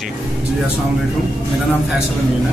जी। जी, अस्सलाम वालेकुम। मेरा नाम फैसल अमीन है।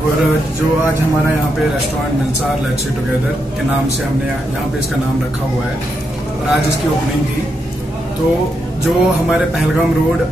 और जो आज हमारा यहाँ पे रेस्टोरेंट मिलसार लेट्स टुगेदर के नाम से हमने यहाँ पे इसका नाम रखा हुआ है। और आज इसकी ओपनिंग थी। तो जो हमारे पहलगाम रोड,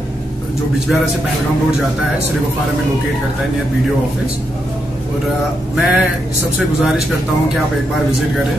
जो बिजबियारा से पहलगाम रोड जाता है श्रीगोफारा में लोकेट करता है नियर वीडियो ऑफ़िस और मैं सबसे गुजारिश करता हूँ कि आप एक बार विज़िट करें।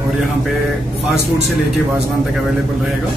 और यहाँ पे फास्ट फ़ूड से लेके वाजवान तक अवेलेबल रहेगा।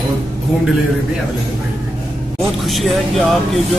और होम डिलीवरी भी अवेलेबल रहेगी। बहुत खुशी है कि आपके जो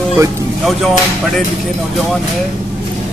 नौजवान पढ़े लिखे नौजवान हैं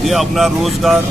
ये अपना रोज़गार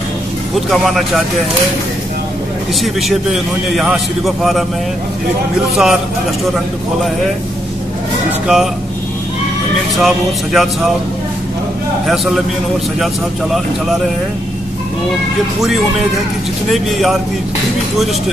खुद कमाना चाहते हैं। इसी विषय पे उन्होंने यहाँ श्रीगोफारा में एक मिलसार रेस्टोरेंट खोला है जिसका अमीन साहब और सजाद साहब फैसल अमीन और सजाद साहब चला चला रहे हैं। तो मुझे पूरी उम्मीद है कि जितने भी यात्री जितने भी टूरिस्ट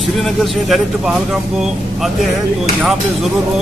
श्रीनगर से डायरेक्ट पहलगाम को आते हैं तो यहाँ पे ज़रूर वो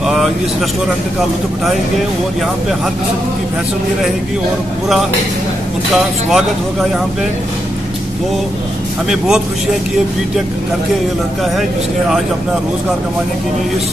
इस रेस्टोरेंट का लुत्फ उठाएँगे और यहाँ पे हर किस्म की फैसिलिटी रहेगी और पूरा उनका स्वागत होगा यहाँ पे। तो हमें बहुत खुशी है कि ये बीटेक करके ये लड़का है जिसने आज अपना रोज़गार कमाने के लिए इस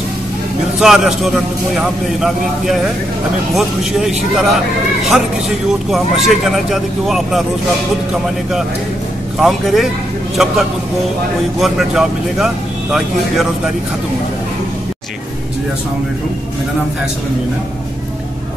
मिलसार रेस्टोरेंट को यहाँ पे इनाग्रेट किया है। हमें बहुत खुशी है। इसी तरह हर किसी यूथ को हम मैसेज देना चाहते कि वो अपना रोज़गार खुद कमाने का काम करे, जब तक उनको कोई गवर्नमेंट जॉब मिलेगा, ताकि बेरोजगारी खत्म हो जाए। जी मेरा नाम फैसल अमीन है।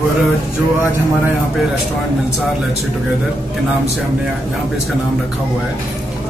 और जो आज हमारा यहाँ पे रेस्टोरेंट मिलसार लेट्स टुगेदर के नाम से हमने यहाँ पे इसका नाम रखा हुआ है।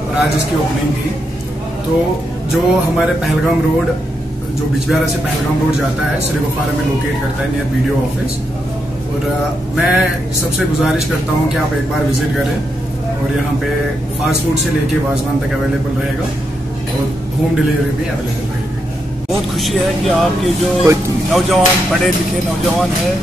और आज इसकी ओपनिंग थी तो जो हमारे पहलगाम रोड, जो बिजबियारा से पहलगाम रोड जाता है श्रीगोफारा में लोकेट करता है नियर वीडियो ऑफ़िस और मैं सबसे गुजारिश करता हूँ कि आप एक बार विज़िट करें। और यहाँ पे फास्ट फ़ूड से लेके वाजवान तक अवेलेबल रहेगा। और होम डिलीवरी भी अवेलेबल रहेगी। बहुत खुशी है कि आपके जो नौजवान पढ़े लिखे नौजवान हैं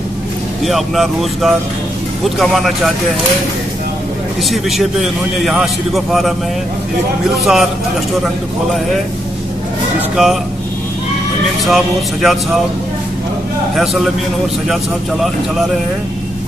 ये अपना रोज़गार खुद कमाना चाहते हैं। इसी विषय पे उन्होंने यहाँ श्रीगोफारा में एक मिलसार रेस्टोरेंट खोला है जिसका अमीन साहब और सजाद साहब फैसल अमीन और सजाद साहब चला चला रहे हैं।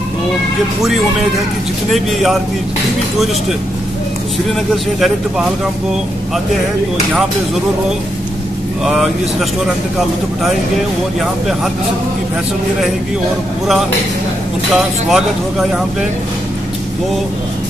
तो मुझे पूरी उम्मीद है कि जितने भी यात्री जितने भी टूरिस्ट श्रीनगर से डायरेक्ट पहलगाम को आते हैं तो यहाँ पे ज़रूर वो इस रेस्टोरेंट का लुत्फ उठाएँगे और यहाँ पे हर किस्म की फैसिलिटी रहेगी और पूरा उनका स्वागत होगा यहाँ पे। तो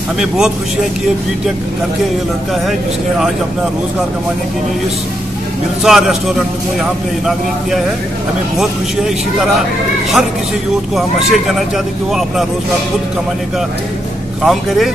हमें बहुत खुशी है कि ये बीटेक करके ये लड़का है जिसने आज अपना रोज़गार कमाने के लिए इस मिलसार रेस्टोरेंट को यहाँ पे इनाग्रेट किया है। हमें बहुत खुशी है। इसी तरह हर किसी यूथ को हम मैसेज देना चाहते कि वो अपना रोज़गार खुद कमाने का काम करे।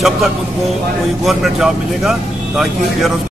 जब तक उनको कोई गवर्नमेंट जॉब मिलेगा, ताकि बेरोजगार